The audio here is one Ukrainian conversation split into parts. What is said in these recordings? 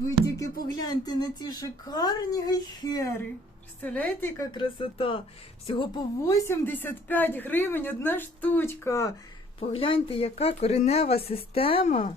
Ви тільки погляньте на ці шикарні гайхери. Представляєте, яка красота? Всього по 85 гривень одна штучка. Погляньте, яка коренева система.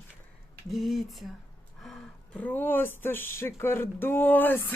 Дивіться. Просто шикардос.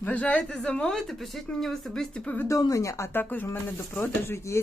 Бажаєте замовити? Пишіть мені в особисті повідомлення. А також у мене до продажу є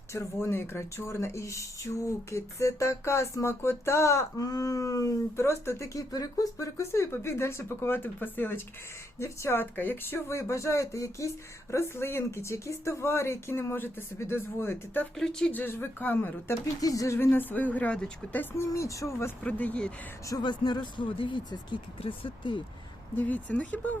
червона ікра, чорна і щуки. Це така смакота. м просто такий перекус, перекусив і побіг далі пакувати посилочки. Дівчатка, якщо ви бажаєте якісь рослинки чи якісь товари, які не можете собі дозволити, та включіть же ж ви камеру, та підіть же ж ви на свою грядочку, та зніміть, що у вас продає, що у вас не росло. Дивіться, скільки красоти. Дивіться, ну хіба у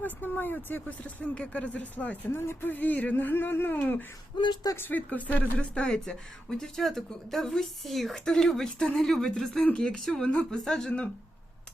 вас немає оцієї якоїсь рослинки, яка розрослася? Ну не повірю, ну ну ну. Воно ж так швидко все розростається. У дівчаток, та в усіх, хто любить, хто не любить рослинки, якщо воно посаджено.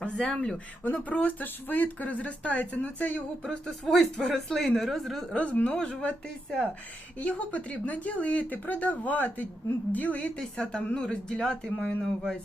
В землю, воно просто швидко розростається. Ну це його просто свойство рослини роз, роз- розмножуватися. І його потрібно ділити, продавати, ділитися там, ну розділяти маю на увазі.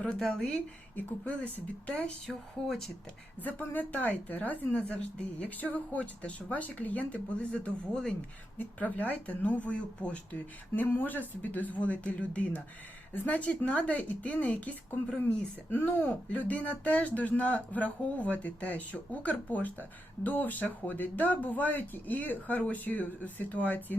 Продали і купили собі те, що хочете. Запам'ятайте раз і назавжди. Якщо ви хочете, щоб ваші клієнти були задоволені, відправляйте новою поштою. Не може собі дозволити людина. Значить, треба йти на якісь компроміси. Ну, людина теж должна враховувати те, що Укрпошта довше ходить. Да, бувають і хороші ситуації,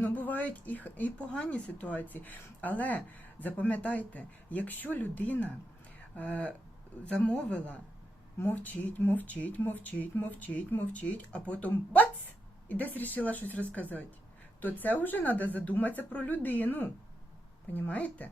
ну бувають і, і погані ситуації. Але запам'ятайте, якщо людина замовила, мовчить, мовчить, мовчить, мовчить, мовчить, а потім бац! І десь рішила щось розказати, то це вже треба задуматися про людину. Понімаєте?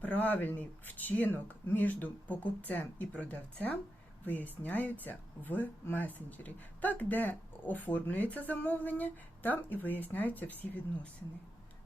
Правильний вчинок між покупцем і продавцем виясняються в месенджері. Так, де оформлюється замовлення, там і виясняються всі відносини.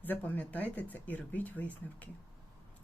Запам'ятайте це і робіть висновки.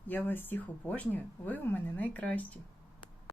Я вас всіх обожнюю, ви у мене найкращі.